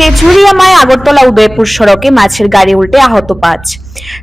চেচুরিয়ামায় আগরতলা উদয়পুর সড়কে মাছের গাড়ি উল্টে আহত পাঁচ।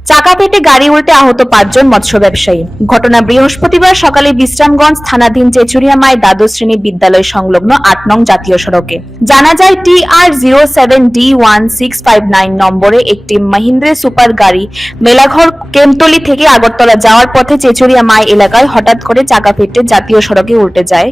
চাকা পেটে গাড়ি উল্টে আহত পাঁচজন মৎস্য ব্যবসায়ী। ঘটনা বৃহস্পতিবার সকালে বিশ্রামগঞ্জ থানাধীন চেচুরিয়ামায় দ্বাদশ শ্রেণি বিদ্যালয় সংলগ্ন আট নং জাতীয় সড়কে। জানা যায়, T R zero seven D one six five nine নম্বরে একটি মাহিন্দ্রে সুপার গাড়ি মেলাঘর কেমতলি থেকে আগরতলা যাওয়ার পথে চেচুরিয়ামায় এলাকায় হঠাৎ করে চাকা পেটে জাতীয় সড়কে উল্টে যায়,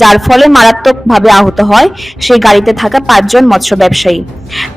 যার ফলে মারাত্মকভাবে আহত হয় সেই গাড়িতে থাকা পাঁচজন মৎস্য ব্যবসায়ী।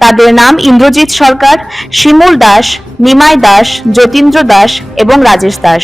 তাদের নাম ইন্দ্রজিৎ সরকার, শিমুল দাস নিমাই দাস, যতীন্দ্র দাস এবং রাজেশ দাস।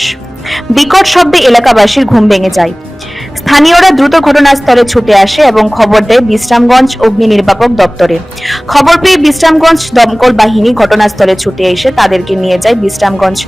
বিকট শব্দে এলাকাবাসীর ঘুম ভেঙে যায়। স্থানীয়রা দ্রুত ঘটনাস্থলে ছুটে আসে এবং খবর দেয় বিশ্রামগঞ্জ অগ্নি নির্বাপক দপ্তরে। খবর পেয়ে বিশ্রামগঞ্জ দমকল বাহিনী ঘটনাস্থলে ছুটে এসে তাদেরকে নিয়ে যায় বিশ্রামগঞ্জ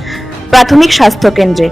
প্রাথমিক স্বাস্থ্য কেন্দ্রে।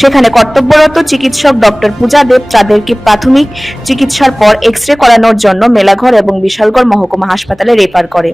সেখানে কর্তব্যরত চিকিৎসক ডক্টর পূজা দেব তাদেরকে প্রাথমিক চিকিৎসার পর এক্স রে করানোর জন্য মেলাঘর এবং বিশালগড় মহকুমা হাসপাতালে রেফার করে।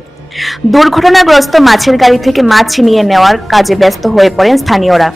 দুর্ঘটনাগ্রস্ত মাছের গাড়ি থেকে মাছ ছিনিয়ে নেওয়ার কাজে ব্যস্ত হয়ে পড়েন স্থানীয়রা।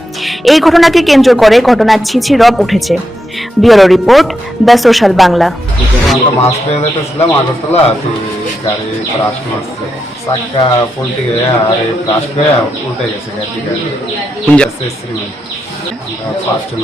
এই ঘটনাকে কেন্দ্র করে ঘটনার ছিছি রব উঠেছে। Bureau report the social Bangla. আমরা মাছ পেয়ে যেতেছিলাম আগরতলা গাড়ি ক্রাশ মারছে। চাক্কা পল্টি গিয়ে আর এই ক্রাশ করে উল্টে গেছে গাড়ি গাড়ি কোন জায়গা? শ্রীমান আমরা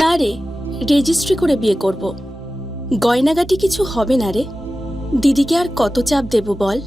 না রে রেজিস্ট্রি করে বিয়ে করব। গয়নাগাটি কিছু হবে না রে। দিদিকে আর কত চাপ দেব বল?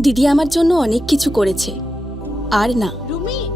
দিদি আমার জন্য অনেক কিছু করেছে। আর না। রুমি।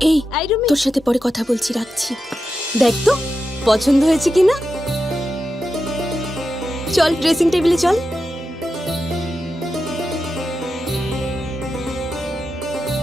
এই আই রুমি। তোর সাথে পরে কথা বলছি রাখছি। দেখ তো পছন্দ হয়েছে কিনা? চল ড্রেসিং টেবিলে চল।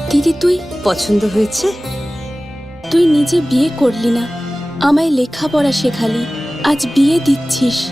দিদি তুই পছন্দ হয়েছে? তুই নিজে বিয়ে করলি না। আমায় লেখাপড়া শেখালি। আজ বিয়ে দিচ্ছিস।